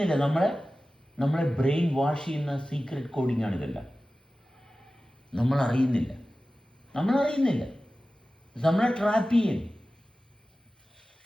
അറിയുന്നില്ല നമ്മളെ നമ്മളെ ബ്രെയിൻ വാഷ് ചെയ്യുന്ന സീക്രട്ട് കോഡിംഗ് ആണ് ഇതെല്ലാം. നമ്മൾ അറിയുന്നില്ല നമ്മൾ അറിയുന്നില്ല നമ്മളെ ട്രാപ്പ് ചെയ്യും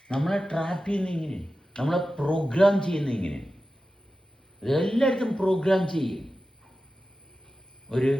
നമ്മളെ ട്രാപ്പ് ചെയ്യുന്ന ഇങ്ങനെ നമ്മളെ പ്രോഗ്രാം ചെയ്യുന്ന ഇങ്ങനെ എല്ലായിടത്തും പ്രോഗ്രാം ചെയ്യും. ഒരു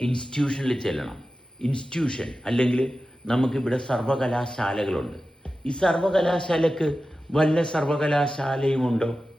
ഇൻസ്റ്റിറ്റ്യൂഷനിൽ ചെല്ലണം. ഇൻസ്റ്റിറ്റ്യൂഷൻ അല്ലെങ്കിൽ നമുക്കിവിടെ സർവകലാശാലകളുണ്ട് ഈ സർവകലാശാലക്ക് വല്ല സർവകലാശാലയും ഉണ്ടോ ഏ?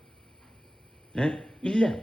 ഇല്ല.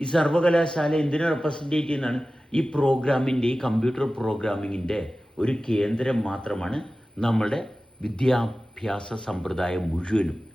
ഈ സർവകലാശാല എന്തിനെ റെപ്രസെന്റേറ്റ് ചെയ്യുന്നതാണ്? ഈ പ്രോഗ്രാമിന്റെ ഈ കമ്പ്യൂട്ടർ പ്രോഗ്രാമിങ്ങിന്റെ ഒരു കേന്ദ്രം മാത്രമാണ് നമ്മളുടെ വിദ്യാഭ്യാസ സമ്പ്രദായം മുഴുവനും.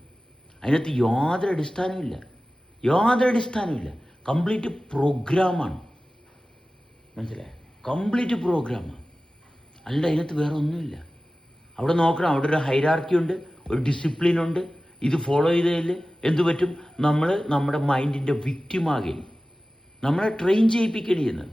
അതിനകത്ത് യാതൊരു അടിസ്ഥാനമില്ല യാതൊരു അടിസ്ഥാനമില്ല കംപ്ലീറ്റ് പ്രോഗ്രാമാണ് മനസ്സിലായോ? കംപ്ലീറ്റ് പ്രോഗ്രാമാണ് അല്ല അതിനകത്ത് വേറെ ഒന്നുമില്ല അവിടെ നോക്കണം. അവിടെ ഒരു ഹൈറാർക്കി ഉണ്ട് ഒരു ഡിസിപ്ലിൻ ഉണ്ട് ഇത് ഫോളോ ചെയ്തതിൽ എന്തു പറ്റും? നമ്മൾ നമ്മുടെ മൈൻഡിന്റെ വിക്റ്റിമാകെ നമ്മളെ ട്രെയിൻ ചെയ്യിപ്പിക്കണി ചെയ്യുന്നത്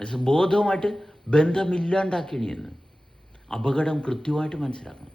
അത് ബോധവുമായിട്ട് ബന്ധമില്ലാണ്ടാക്കണി ചെയ്യുന്നത് അപകടം കൃത്യമായിട്ട് മനസ്സിലാക്കണം.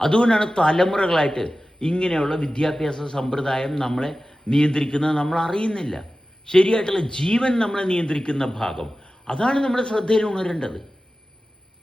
അതുകൊണ്ടാണ് തലമുറകളായിട്ട് ഇങ്ങനെയുള്ള വിദ്യാഭ്യാസ സമ്പ്രദായം നമ്മളെ നിയന്ത്രിക്കുന്നത് നമ്മൾ അറിയുന്നില്ല. ശരിയായിട്ടുള്ള ജീവൻ നമ്മളെ നിയന്ത്രിക്കുന്ന ഭാഗം. അതാണ് നമ്മുടെ ശ്രദ്ധയിൽ ഉണരേണ്ടത്.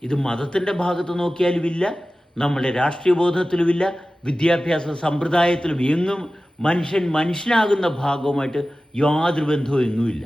ഇത് മതത്തിന്റെ ഭാഗത്ത് നോക്കിയാലുമില്ല നമ്മുടെ രാഷ്ട്രീയ ബോധത്തിലുമില്ല വിദ്യാഭ്യാസ സമ്പ്രദായത്തിലും എങ്ങും മനുഷ്യൻ മനുഷ്യനാകുന്ന ഭാഗവുമായിട്ട് യാതൊരു ബന്ധവും എങ്ങുമില്ല.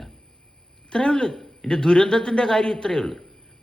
ഇത്രയേ ഉള്ളൂ എന്റെ ദുരന്തത്തിന്റെ കാര്യം ഇത്രയേ ഉള്ളൂ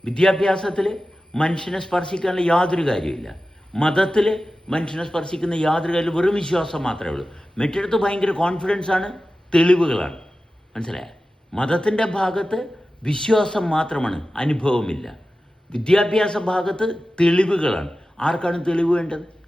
വിദ്യാഭ്യാസത്തിൽ മനുഷ്യനെ സ്പർശിക്കാനുള്ള യാതൊരു കാര്യമില്ല മതത്തിൽ മനുഷ്യനെ സ്പർശിക്കുന്ന യാതൊരു കാര്യം വെറും വിശ്വാസം മാത്രമേ ഉള്ളൂ. മറ്റിടത്ത് ഭയങ്കര കോൺഫിഡൻസ് ആണ് തെളിവുകളാണ്. മനസ്സിലായ? മതത്തിന്റെ ഭാഗത്ത് വിശ്വാസം മാത്രമാണ് അനുഭവമില്ല. വിദ്യാഭ്യാസ ഭാഗത്ത് തെളിവുകളാണ്. ആർക്കാണ് തെളിവ് വേണ്ടത്?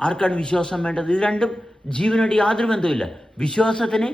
ആർക്കാണ് വിശ്വാസം വേണ്ടത്? ഇത് രണ്ടും ജീവനായിട്ട് യാതൊരു ബന്ധമില്ല വിശ്വാസത്തിന്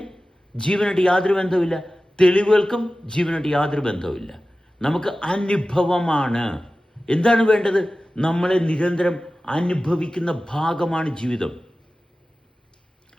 ജീവനായിട്ട് യാതൊരു ബന്ധമില്ല തെളിവുകൾക്കും ജീവനായിട്ട് യാതൊരു ബന്ധവുമില്ല. നമുക്ക് അനുഭവമാണ്. എന്താണ് വേണ്ടത്? നമ്മളെ നിരന്തരം അനുഭവിക്കുന്ന ഭാഗമാണ് ജീവിതം.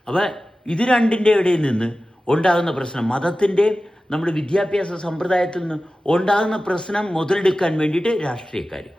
അവ ഇത് രണ്ടിന്റെ ഇടയിൽ നിന്ന് ഉണ്ടാകുന്ന പ്രശ്നം മതത്തിന്റെയും നമ്മുടെ വിദ്യാഭ്യാസ സമ്പ്രദായത്തിൽ നിന്ന് ഉണ്ടാകുന്ന പ്രശ്നം മുതലെടുക്കാൻ വേണ്ടിയിട്ട് രാഷ്ട്രീയക്കാർ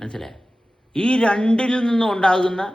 മനസ്സിലായോ? ഈ രണ്ടിൽ നിന്നും ഉണ്ടാകുന്ന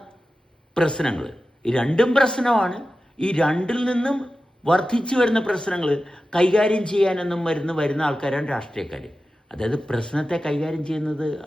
പ്രശ്നങ്ങൾ രണ്ടും പ്രശ്നമാണ്. ഈ രണ്ടിൽ നിന്നും വർദ്ധിച്ചു വരുന്ന പ്രശ്നങ്ങൾ കൈകാര്യം ചെയ്യാനൊന്നും വരുന്ന വരുന്ന ആൾക്കാരാണ് രാഷ്ട്രീയക്കാർ അതായത് പ്രശ്നത്തെ കൈകാര്യം ചെയ്യുന്നത്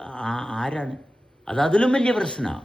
ആരാണ്? അത് അതിലും വലിയ പ്രശ്നമാണ്.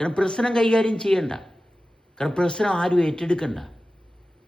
കാരണം പ്രശ്നം കൈകാര്യം ചെയ്യണ്ട. കാരണം പ്രശ്നം ആരും ഏറ്റെടുക്കണ്ട.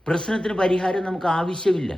പ്രശ്നത്തിന് പരിഹാരം നമുക്ക് ആവശ്യമില്ല.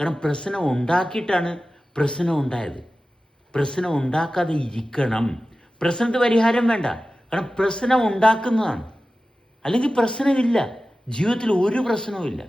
കാരണം പ്രശ്നം ഉണ്ടാക്കിയിട്ടാണ് പ്രശ്നം ഉണ്ടായത്. പ്രശ്നം ഉണ്ടാക്കാതെ ഇരിക്കണം. പ്രശ്നത്തിന് പരിഹാരം വേണ്ട. കാരണം പ്രശ്നം ഉണ്ടാക്കുന്നതാണ്. അല്ലെങ്കിൽ പ്രശ്നമില്ല. ജീവിതത്തിൽ ഒരു പ്രശ്നവുമില്ല.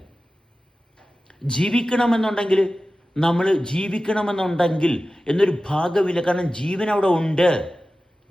ജീവിക്കണമെന്നുണ്ടെങ്കിൽ നമ്മൾ ജീവിക്കണമെന്നുണ്ടെങ്കിൽ എന്നൊരു ഭാഗമില്ല. കാരണം ജീവൻ അവിടെ ഉണ്ട്.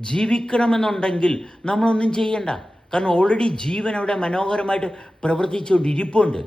ജീവിക്കണമെന്നുണ്ടെങ്കിൽ നമ്മളൊന്നും ചെയ്യണ്ട. കാരണം ഓൾറെഡി ജീവൻ അവിടെ മനോഹരമായിട്ട് പ്രവർത്തിച്ചുകൊണ്ടിരിപ്പുണ്ട്.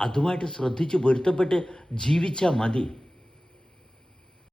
അതുമായിട്ട് ശ്രദ്ധിച്ച് പൊരുത്തപ്പെട്ട് ജീവിച്ചാൽ മതി.